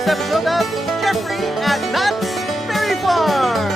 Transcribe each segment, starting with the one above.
this episode of Jeffrey at Knott's Berry Farm.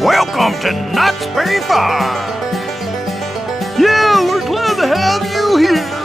Welcome to Knott's Berry Farm. Yeah, we're glad to have you here.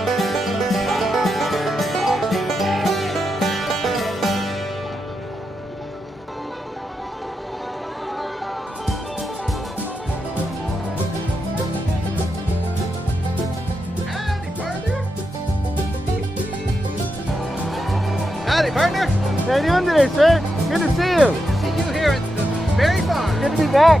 How you doing today, sir? Good to see you. See you here at the Berry Farm. Good to be back.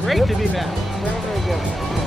Great to be back. Very, very good.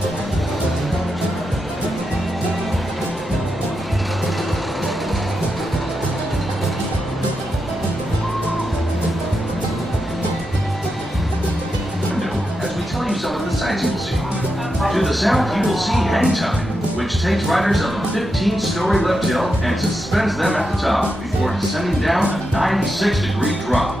You will see Hang Time, which takes riders up a 15-story lift hill and suspends them at the top before descending down a 96-degree drop.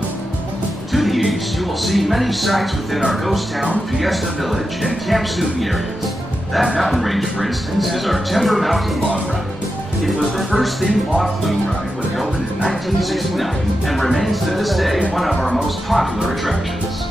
To the east, you will see many sights within our ghost town, Fiesta Village, and Camp Snoopy areas. That mountain range, for instance, is our Timber Mountain Log Ride. It was the first themed log flume ride when it opened in 1969 and remains to this day one of our most popular attractions.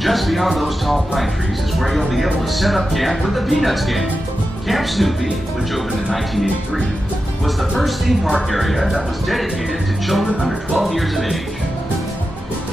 Just beyond those tall pine trees is where you'll be able to set up camp with the Peanuts Gang. Camp Snoopy, which opened in 1983, was the first theme park area that was dedicated to children under 12 years of age.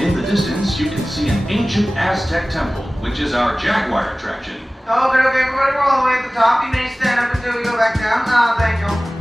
In the distance, you can see an ancient Aztec temple, which is our Jaguar attraction. Oh, okay, okay, we're all the way at the top. You may stand up until we go back down. Uh, thank you.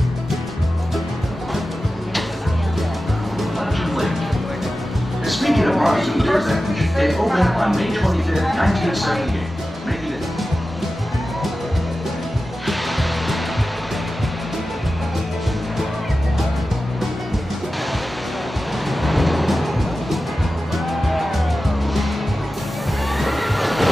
And speaking of Montezooma's Revenge, it opened on May 25th, 1978,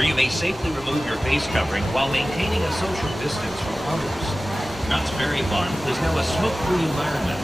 where you may safely remove your face covering while maintaining a social distance from others. Knott's Berry Farm is now a smoke-free environment.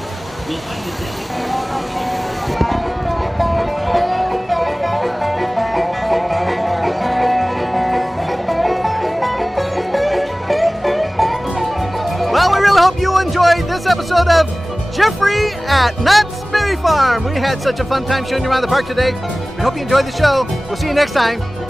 We'll find it. Well, we really hope you enjoyed this episode of Jeffrey at Knott's Berry Farm. We had such a fun time showing you around the park today. We hope you enjoyed the show. We'll see you next time.